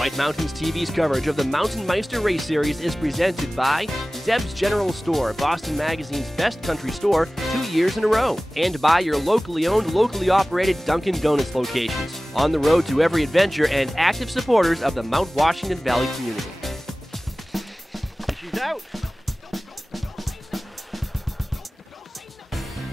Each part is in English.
White Mountains TV's coverage of the Mountain Meister Race Series is presented by Zeb's General Store, Boston Magazine's best country store, two years in a row, and by your locally owned, locally operated Dunkin' Donuts locations. On the road to every adventure and active supporters of the Mount Washington Valley community. She's out.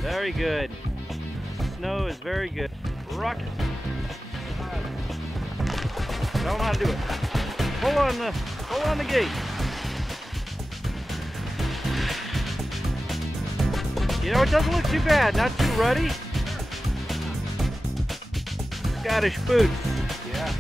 Very good. Snow is very good. Rocket. Tell them how to do it. Pull on the, pull on the gate. You know, it doesn't look too bad. Not too ruddy. Scottish boots. Yeah.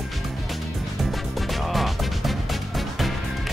Oh.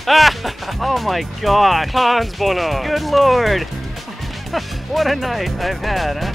oh my gosh. Hans Bonner. Good lord. what a night I've had, huh?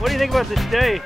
What do you think about this day?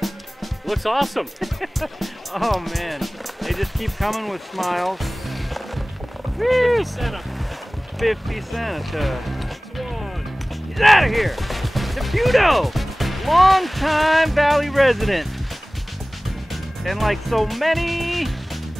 Looks awesome. Oh man, they just keep coming with smiles. 50 cent 50 cents. Uh, one. he's out of here. Deputo, long-time Valley resident. And like so many,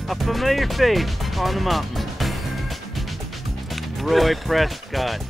a familiar face on the mountain. Roy Prescott.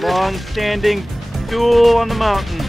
Long-standing duel on the mountain.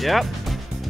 Yep,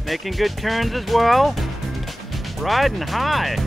making good turns as well. Riding high.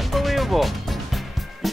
Unbelievable.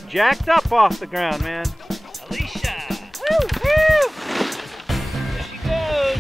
Jacked up off the ground, man. Alicia! Woo, woo. There she goes!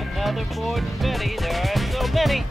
Another board and Betty. There are so many.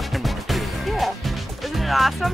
Yeah. Isn't it awesome?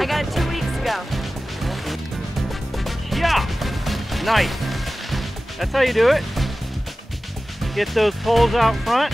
I got it two weeks ago. Yeah. Nice. That's how you do it. Get those poles out front.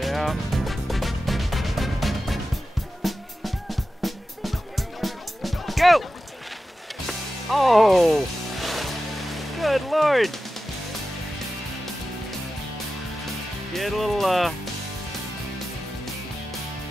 Yeah. Go! Oh! Good lord! Get a little uh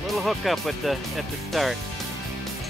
little hookup at the at the start.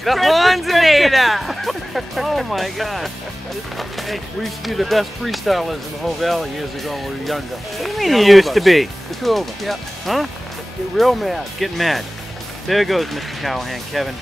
The Hansinator! Oh my god. We used to be the best freestylers in the whole valley years ago when we were younger. What do you mean you used to be? The two of them. Yeah. Huh? Get real mad. Getting mad. There goes Mr. Callahan, Kevin.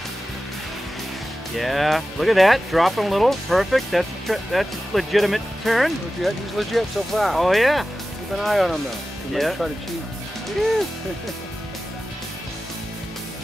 Yeah, look at that, dropping a little, perfect. That's tr- that's legitimate turn. Legit. He's legit so far. Oh yeah. Keep an eye on him though. He Yeah. might try to cheat.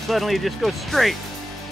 Suddenly he just goes straight.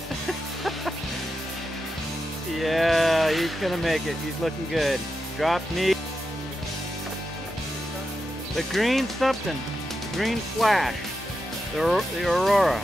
yeah, he's gonna make it. He's looking good. Drop knee. The green something. Green flash. The, the Aurora.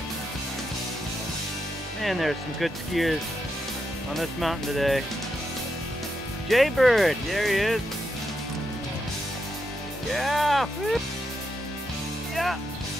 Man, there's some good skiers on this mountain today. Jaybird, there he is. Yeah. Yeah.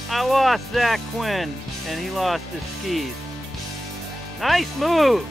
I lost Zach Quinn, and he lost his skis. Nice move.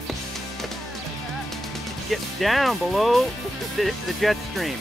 Get down below the, the jet stream.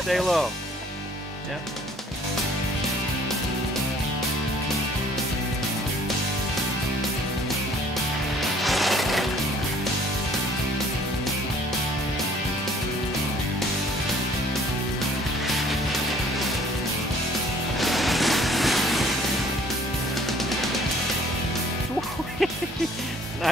Stay low. Yep.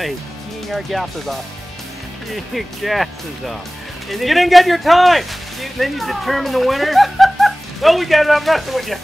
Nice. Keying our gases off. Your gas is off. And You didn't get your time. you, then you determine the winner. No, we got it. I'm messing with you.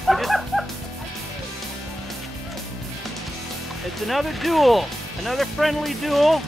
It's another duel. Another friendly duel.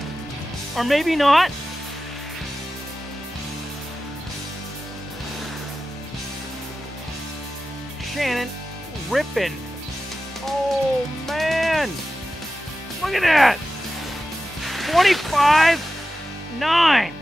Or maybe not. Shannon ripping. Oh man. Look at that. 25 9.